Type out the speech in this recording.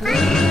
Bye.